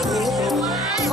จริงใค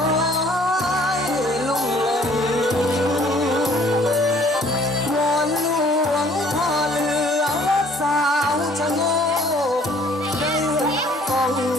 รเ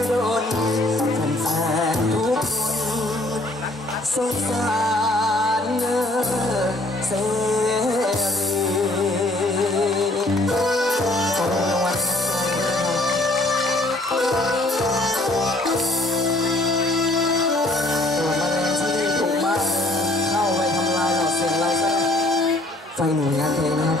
ไฟหนึ่งงานเพลงนะครับ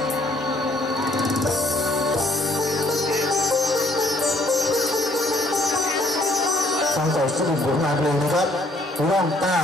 ฟังจากสรุปผลงานเพลงนะครับร่องใต้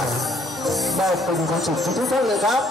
ได้เป็นความสุขทุกท่านเลยครับ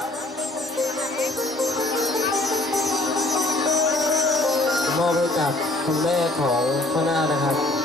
มอบให้กับคุณแม่ของพ่อหน้านะครับ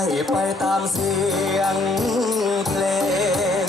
ไปตามเสียงเพลง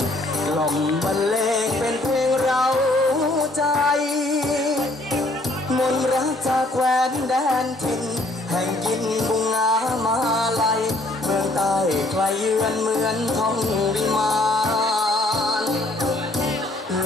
กล่อมบรรเลงเป็นเพลงเราใจ มนต์รักจากแคว้นแดนถิ่น แห่งยินบุงงามาลัยเมืองใต้ใครเยือนเหมือนท้องวิมาน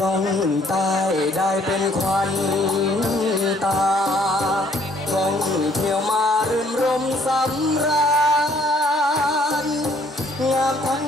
ลงใต้ได้เป็นควันตาท่องเที่ยวมารื่นรมสำราญ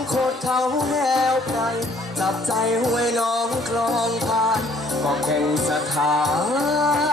โคตรเขาแนวไพรจับใจห้วยน้องคลองทานก็แข่งสถาน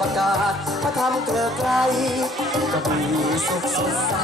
ประกาศพระธรรมเกลือไกลกระบี่สุขสดใส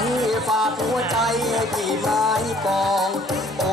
ฝากหัวใจให้พี่ไม้ปอง โอ้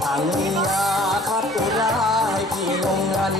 พังยาคัดตุราให้พี่ลงงัน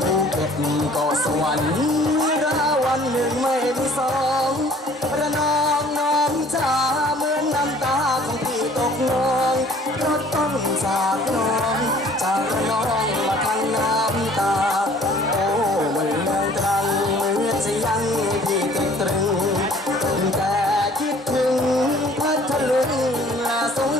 ภูเก็ตเก็สวรรค์ราวันหนึ่งไม่มีสองระนองน้องจ๋าเหมือนน้ำตาของพี่ตกนองเพราะต้องจากน้อง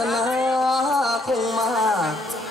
นาคงมา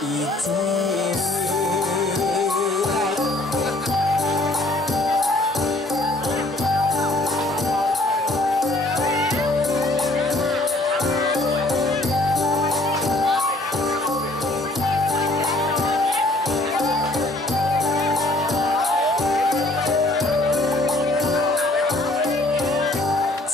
อีกที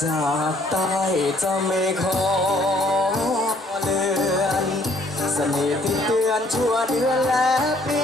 จากใต้จะไม่ขอ สน่ห์ที่เตือนชั่วเดือนและปี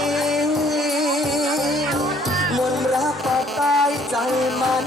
มนต์รักต่อใต้ใจมัน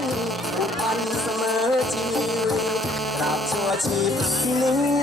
ผูกพันเสมอชีวิตตราบชั่วชีพนี้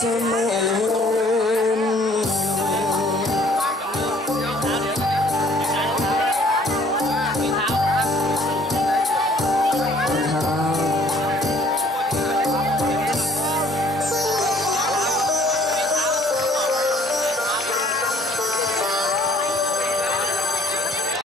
จะไม่